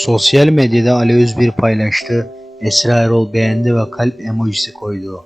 Sosyal medyada Ali Özbir paylaştı, Esra Erol beğendi ve kalp emojisi koydu.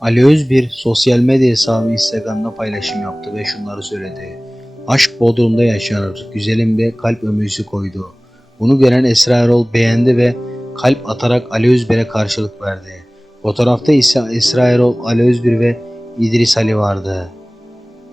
Ali Özbir sosyal medya hesabı Instagram'da paylaşım yaptı ve şunları söyledi. Aşk Bodrum'da yaşanır, güzelim ve kalp emojisi koydu. Bunu gören Esra Erol beğendi ve kalp atarak Ali Özbir'e karşılık verdi. Fotoğrafta ise Esra Erol, Ali Özbir ve İdris Ali vardı.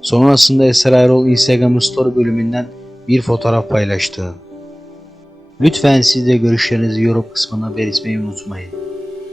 Sonrasında Esra Erol Instagram Story bölümünden bir fotoğraf paylaştı. Lütfen siz de görüşlerinizi yorum kısmına belirtmeyi unutmayın.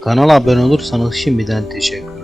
Kanala abone olursanız şimdiden teşekkür